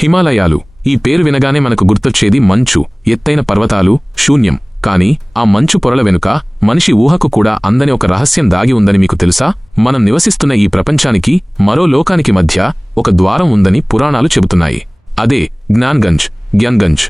హిమాలయాలు. ఈ పేరు వినగానే మనకు గుర్తొచ్చేది మంచు. ఎత్తైన పర్వతాలు శూన్యం. కాని ఆ మంచు పొరల వెనుక మనిషి ఊహకు కూడా అందని ఒక రహస్యం దాగి ఉందని మీకు తెలుసా? మనం నివసిస్తున్న ఈ ప్రపంచానికి మరో లోకానికి మధ్య ఒక ద్వారం ఉందని పురాణాలు చెబుతున్నాయి. అదే జ్ఞాన్గంజ్ గ్యన్గంజ్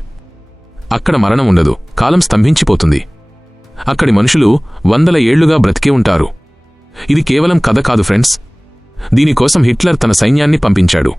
అక్కడ మరణం ఉండదు. కాలం స్తంభించిపోతుంది. అక్కడి మనుషులు వందల ఏళ్ళుగా బ్రతికే ఉంటారు. ఇది కేవలం కథ కాదు ఫ్రెండ్స్. దీనికోసం హిట్లర్ తన సైన్యాన్ని పంపించాడు.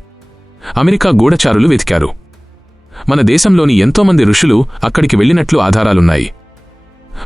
అమెరికా గూఢచారులు వెతికారు. మన దేశంలోని ఎంతోమంది ఋషులు అక్కడికి వెళ్ళినట్లు ఆధారాలున్నాయి.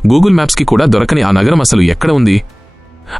గూగుల్ మ్యాప్స్కి కూడా దొరకని ఆ నగరం అసలు ఎక్కడ ఉంది?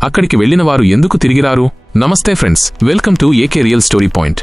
అక్కడికి వెళ్ళిన వారు ఎందుకు తిరిగిరారు? నమస్తే friends welcome to AK real story point.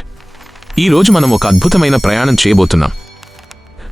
ఈ రోజు మనం ఒక అద్భుతమైన ప్రయాణం చేయబోతున్నాం.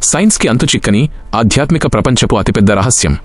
సైన్స్కి అంతుచిక్కని ఆధ్యాత్మిక ప్రపంచపు అతిపెద్ద రహస్యం.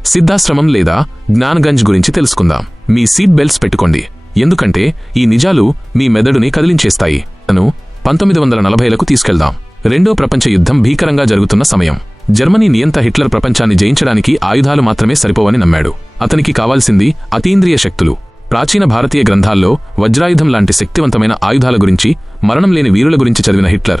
సిద్ధాశ్రమం లేదా జ్ఞానగంజ్ గురించి తెలుసుకుందాం. మీ సీట్ బెల్ట్స్ పెట్టుకోండి. ఎందుకంటే ఈ నిజాలు మీ మెదడుని కదిలించేస్తాయి. అను పంతొమ్మిది వందల నలభైలకు తీసుకెళ్దాం. రెండో ప్రపంచ యుద్ధం భీకరంగా జరుగుతున్న సమయం. జర్మనీ నియంత హిట్లర్ ప్రపంచాన్ని జయించడానికి ఆయుధాలు మాత్రమే సరిపోవని నమ్మాడు. అతనికి కావాల్సింది అతీంద్రియ శక్తులు. ప్రాచీన భారతీయ గ్రంథాల్లో వజ్రాయుధం లాంటి శక్తివంతమైన ఆయుధాల గురించి మరణం లేని వీరుల గురించి చదివిన హిట్లర్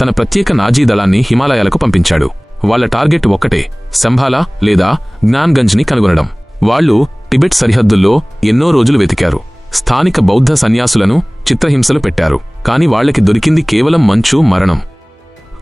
తన ప్రత్యేక నాజీ దళాన్ని హిమాలయాలకు పంపించాడు. వాళ్ళ టార్గెట్ ఒక్కటే సంభాలా లేదా జ్ఞాన్గంజ్ని కనుగొనడం. వాళ్ళు టిబెట్ సరిహద్దుల్లో ఎన్నో రోజులు వెతికారు. స్థానిక బౌద్ధ సన్యాసులను చిత్రహింసలు పెట్టారు. కాని వాళ్ళకి దొరికింది కేవలం మంచు మరణం.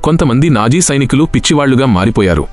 కొంతమంది నాజీ సైనికులు పిచ్చివాళ్ళుగా మారిపోయారు.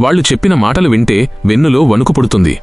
వాళ్ళు చెప్పిన మాటలు వింటే వెన్నులో వణుకు పుడుతుంది.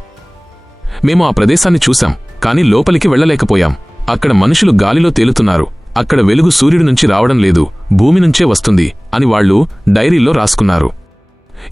మేము ఆ ప్రదేశాన్ని చూశాం కాని లోపలికి వెళ్ళలేకపోయాం అక్కడ మనుషులు గాలిలో తేలుతున్నారు. అక్కడ వెలుగు సూర్యుడి నుంచి రావడం లేదు భూమి నుంచే వస్తుంది అని వాళ్ళు డైరీల్లో రాసుకున్నారు.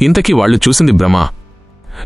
ఇంతకీ వాళ్ళు చూసింది భ్రమ.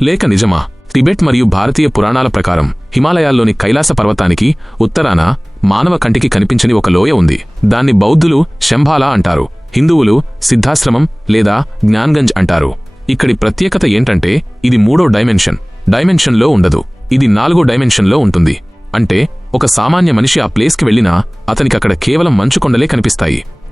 లేక నిజమా? టిబెట్ మరియు భారతీయ పురాణాల ప్రకారం హిమాలయాల్లోని కైలాస పర్వతానికి ఉత్తరాన మానవ కంటికి కనిపించని ఒక లోయ ఉంది. దాన్ని బౌద్ధులు శంభాలా అంటారు. హిందువులు సిద్ధాశ్రమం లేదా జ్ఞాన్గంజ్ అంటారు. ఇక్కడి ప్రత్యేకత ఏంటంటే ఇది మూడో డైమెన్షన్. డైమెన్షన్లో ఉండదు. ఇది నాలుగో డైమెన్షన్లో ఉంటుంది. అంటే ఒక సామాన్య మనిషి ఆ ప్లేస్కి వెళ్ళినా అతనికి అక్కడ కేవలం మంచు కొండలే కనిపిస్తాయి.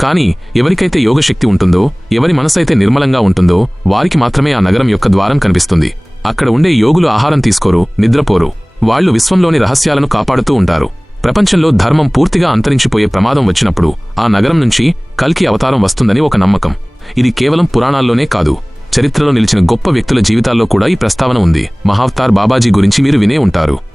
కానీ ఎవరికైతే యోగశక్తి ఉంటుందో ఎవరి మనసైతే నిర్మలంగా ఉంటుందో వారికి మాత్రమే ఆ నగరం యొక్క ద్వారం కనిపిస్తుంది. అక్కడ ఉండే యోగులు ఆహారం తీసుకోరు నిద్రపోరు. వాళ్ళు విశ్వంలోని రహస్యాలను కాపాడుతూ ఉంటారు. ప్రపంచంలో ధర్మం పూర్తిగా అంతరించిపోయే ప్రమాదం వచ్చినప్పుడు ఆ నగరం నుంచి కల్కి అవతారం వస్తుందని ఒక నమ్మకం. ఇది కేవలం పురాణాల్లోనే కాదు. చరిత్రలో నిలిచిన గొప్ప వ్యక్తుల జీవితాల్లో కూడా ఈ ప్రస్తావన ఉంది. మహావతార్ బాబాజీ గురించి మీరు వినే ఉంటారు.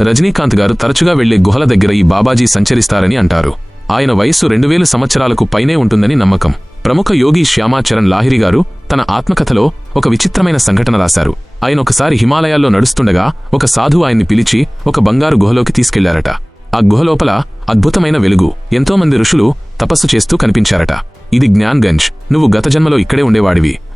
రజనీకాంత్ గారు తరచుగా వెళ్ళే గుహల దగ్గర ఈ బాబాజీ సంచరిస్తారని అంటారు. ఆయన వయస్సు రెండు వేల సంవత్సరాలకు పైనే ఉంటుందని నమ్మకం. ప్రముఖ యోగి శ్యామాచరణ్ లాహిరి గారు తన ఆత్మకథలో ఒక విచిత్రమైన సంఘటన రాశారు. ఆయన ఒకసారి హిమాలయాల్లో నడుస్తుండగా ఒక సాధు ఆయన్ని పిలిచి ఒక బంగారు గుహలోకి తీసుకెళ్ళారట. ఆ గుహలోపల అద్భుతమైన వెలుగు. ఎంతోమంది ఋషులు తపస్సు చేస్తూ కనిపించారట. ఇది జ్ఞాన్గంజ్. నువ్వు గత జన్మలో ఇక్కడే ఉండేవాడివి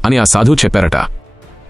అని ఆ సాధువు చెప్పారట.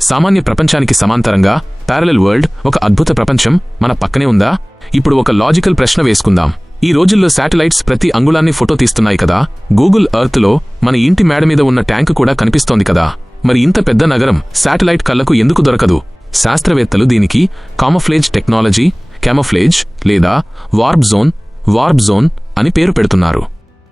సామాన్య ప్రపంచానికి సమాంతరంగా ప్యారలల్ వరల్డ్ ఒక అద్భుత ప్రపంచం మన పక్కనే ఉందా? ఇప్పుడు ఒక లాజికల్ ప్రశ్న వేసుకుందాం. ఈ రోజుల్లో శాటిలైట్స్ ప్రతి అంగుళాన్ని ఫోటో తీస్తున్నాయి కదా. గూగుల్ ఎర్త్లో మన ఇంటి మేడ మీద ఉన్న ట్యాంకు కూడా కనిపిస్తోంది కదా. మరి ఇంత పెద్ద నగరం శాటిలైట్ కళ్ళకు ఎందుకు దొరకదు? శాస్త్రవేత్తలు దీనికి కామఫ్లేజ్ టెక్నాలజీ కెమఫ్లేజ్ లేదా వార్బ్ జోన్ వార్బ్ జోన్ అని పేరు పెడుతున్నారు.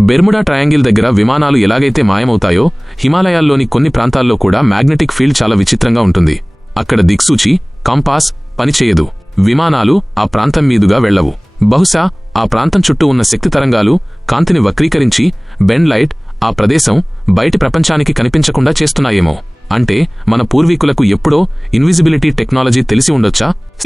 బెర్ముడా ట్రయాంగిల్ దగ్గర విమానాలు ఎలాగైతే మాయమవుతాయో హిమాలయాల్లోని కొన్ని ప్రాంతాల్లో కూడా మ్యాగ్నెటిక్ ఫీల్డ్ చాలా విచిత్రంగా ఉంటుంది. అక్కడ దిక్సూచి కంపాస్ పనిచేయదు. విమానాలు ఆ ప్రాంతం మీదుగా వెళ్ళవు. బహుశా ఆ ప్రాంతం చుట్టూ ఉన్న శక్తి తరంగాలు కాంతిని వక్రీకరించి బెండ్ లైట్ ఆ ప్రదేశం బయటి ప్రపంచానికి కనిపించకుండా చేస్తున్నాయేమో. అంటే మన పూర్వీకులకు ఎప్పుడో ఇన్విజిబిలిటీ టెక్నాలజీ తెలిసి ఉండొచ్చా?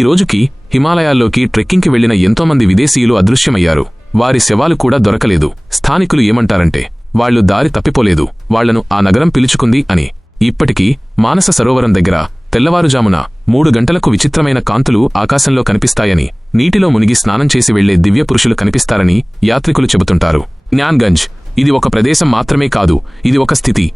ఈరోజుకి హిమాలయాల్లోకి ట్రెక్కింగ్కి వెళ్ళిన ఎంతోమంది విదేశీయులు అదృశ్యమయ్యారు. వారి శవాలు కూడా దొరకలేదు. స్థానికులు ఏమంటారంటే వాళ్ళు దారి తప్పిపోలేదు. వాళ్ళను ఆ నగరం పిలుచుకుంది అని. ఇప్పటికీ మానస సరోవరం దగ్గర తెల్లవారుజామున మూడు గంటలకు విచిత్రమైన కాంతులు ఆకాశంలో కనిపిస్తాయని నీటిలో మునిగి స్నానం చేసి వెళ్ళే దివ్య పురుషులు కనిపిస్తారని యాత్రికులు చెబుతుంటారు. జ్ఞాన్గంజ్ ఇది ఒక ప్రదేశం మాత్రమే కాదు ఇది ఒక స్థితి.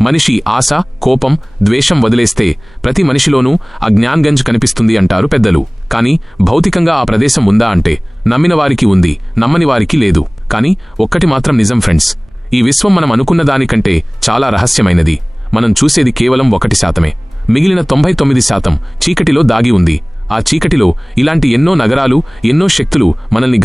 మనిషి ఆశ కోపం ద్వేషం వదిలేస్తే ప్రతి మనిషిలోనూ అజ్ఞాన్గంజ్ కనిపిస్తుంది అంటారు పెద్దలు. కాని భౌతికంగా ఆ ప్రదేశం ఉందా అంటే నమ్మిన వారికి ఉంది నమ్మని వారికి లేదు. కాని ఒక్కటి మాత్రం నిజం ఫ్రెండ్స్ ఈ విశ్వం మనం అనుకున్న దానికంటే చాలా రహస్యమైనది. మనం చూసేది కేవలం ఒకటి శాతమే. మిగిలిన తొంభై తొమ్మిది శాతం చీకటిలో దాగి ఉంది. ఆ చీకటిలో ఇలాంటి ఎన్నో నగరాలు ఎన్నో శక్తులు మనల్ని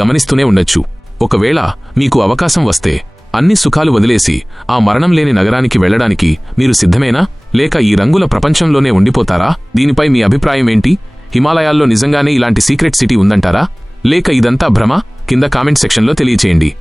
గమనిస్తూనే ఉండొచ్చు. ఒకవేళ మీకు అవకాశం వస్తే అన్ని సుఖాలు వదిలేసి ఆ మరణం లేని నగరానికి వెళ్ళడానికి మీరు సిద్ధమేనా? లేక ఈ రంగుల ప్రపంచంలోనే ఉండిపోతారా? దీనిపై మీ అభిప్రాయం ఏంటి? హిమాలయాల్లో నిజంగానే ఇలాంటి సీక్రెట్ సిటీ ఉందంటారా? లేక ఇదంతా భ్రమ? కింద కామెంట్ సెక్షన్లో తెలియచేయండి.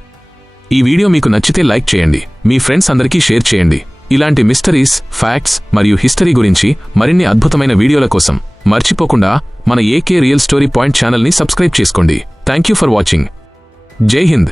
ఈ వీడియో మీకు నచ్చితే లైక్ చేయండి. మీ ఫ్రెండ్స్ అందరికీ షేర్ చేయండి. ఇలాంటి మిస్టరీస్ ఫ్యాక్ట్స్ మరియు హిస్టరీ గురించి మరిన్ని అద్భుతమైన వీడియోల కోసం మర్చిపోకుండా మన ఏకే రియల్ స్టోరీ పాయింట్ ఛానల్ని సబ్స్క్రైబ్ చేసుకోండి. Thank you for watching. జై హింద్.